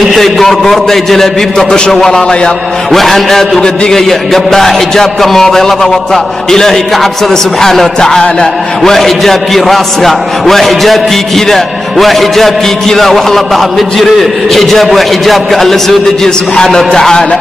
intay goorgoortay jalaabiibta tasho walaalayaal waxaan aad uga digaya gabdhaha xijaabka moodeellada wata ilaahay ka cabsada subxaana wa tacaala. Waa xijaabkii raaska waa xijaabkii kida waa xijaabkii kida wax la dhaha ma jire. Xijaab waa xijaabka alla soo dejiye subxaana wa tacaala.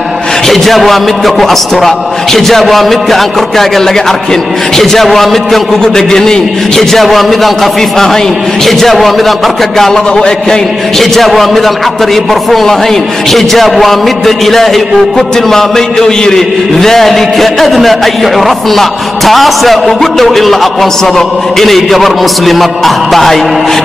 Xijaab waa midka ku astura xijaab waa midka aan korkaaga laga arkin. xijaab waa midkan kugu dheganayn. xijaab waa midaan khafiif ahayn. xijaab waa midaan dharka gaallada u ekayn. xijaab waa midaan catar iyo barfuun lahayn. xijaab waa midda ilaahay uu ku tilmaamay oo yidhi dalika adna an yucrafna. Taasaa ugu dhow in la aqoonsado inay gabar muslimad ah tahay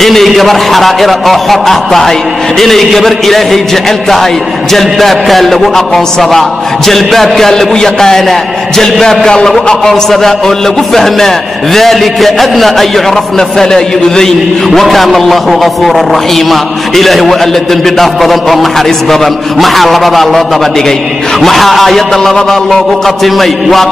inay gabar xaraa'ira oo xor ah tahay inay gabar ilaahay jecel tahay jalbaabkaa lagu aqoonsadaa jalbaabkaa lagu yaqaanaa jalbaabkaa lagu aqoonsadaa oo lagu fahmaa dalika adna an yucrafna falaa yu'dayn wa kaana allahu ghafuuran raxiima ilaahay waa alla dembi dhaaf badan oo naxariis badan maxaa labadaa loo daba dhigay maxaa aayadda labadaa loogu qatimay? Waa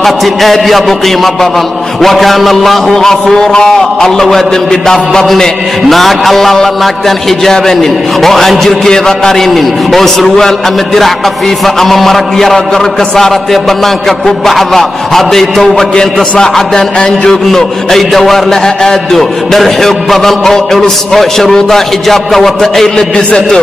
qatin aad iyo aad u qiimo badan. Wa kaana allahu ghafuuraa alla waa dembi dhaaf badne. Naag allaan la naagtaan xijaabanin oo aan jirkeeda qarinin oo surwaal ama dirac khafiifa ama marag yara garabka saaratee bannaanka ku baxda. Hadday tawba keento saacaddan aan joogno ay dawaar laha aado dhar xoog badan oo culus oo sharuudaha xijaabka wata ay labisato.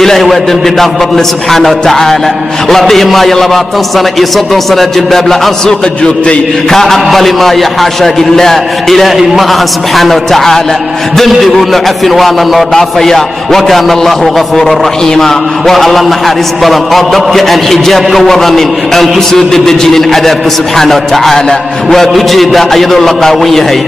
Ilaahay waa dembi dhaaf badle subxaana wa tacaala la dhihi maayo لباتن سنة إيه إصدن سنة جلباب لأن الجوكتي. كأقبل ما يحاشاك الله إلهي معها سبحانه وتعالى. Dembiguuna cafin waana noo dhaafaya. Wa kaana allahu ghafuuran raxiima waa alla naxariis badan oo dadka aan xijaab ka wadanin aan ku soo dedejinin cadaabka subxaana wa tacaala. Waad u jeeddaa ayadoo la qaawan yahay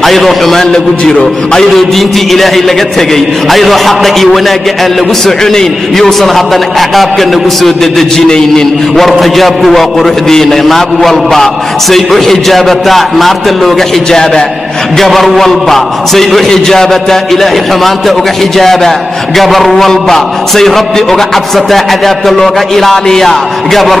ayadoo xumaan lagu jiro ayadoo diintii ilaahay laga tegey ayadoo xaqa iyo wanaagga aan lagu soconayn yuusan haddana ciqaabka nagu soo dedejinaynin war xijaabku waa quruxdiina naag walba say u xijaabataa naarta looga xijaabaa gabar walba say u xijaabataa ilaahay xumaanta uga xijaabaa gabar walba say rabbi uga cabsataa cadaabka looga ilaaliyaa gabar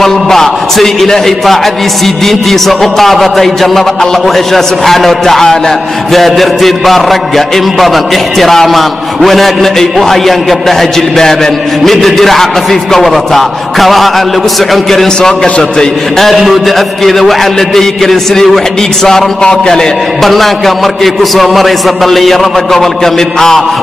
walba say ilaahay taacadiisii diintiisa u qaadatay jannada alla u heshaa subxaana wa tacaala. Daa darteed baa ragga in badan ixtiraamaan wanaagna ay u hayaan gabdhaha jilbaaban. Midda diraca khafiif ka wadataa kabaha aan lagu socon karin soo gashatay. Aad moodda afkeeda waxaan la dayi karin sidii wax dhiig saaran oo kale. Bannaanka markay ku soo maraysa dhallinyarada gobolka mid ah.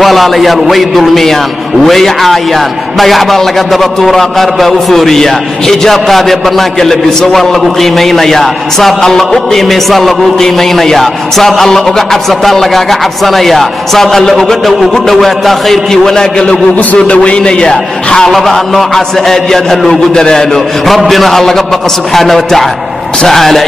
Walaalayaal way dulmiyaan way caayaan. Dhagax baa laga daba tuuraa qaar baa u fooriya xijaab qaadee bannaanka labiso waa lagu qiimaynayaa. Saad alla u qiimaysaa laguu qiimaynayaa. Saad alla uga cabsataa lagaaga cabsanayaa. Saad alla uga dhow ugu dhowaataa khayrkii wanaagga lagugu soo dhowaynayaa xaaladaha noocaasa aad iyo aad ha loogu dadaalo. Rabbina ha laga baqa subxaana wa tacaala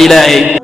ilaahay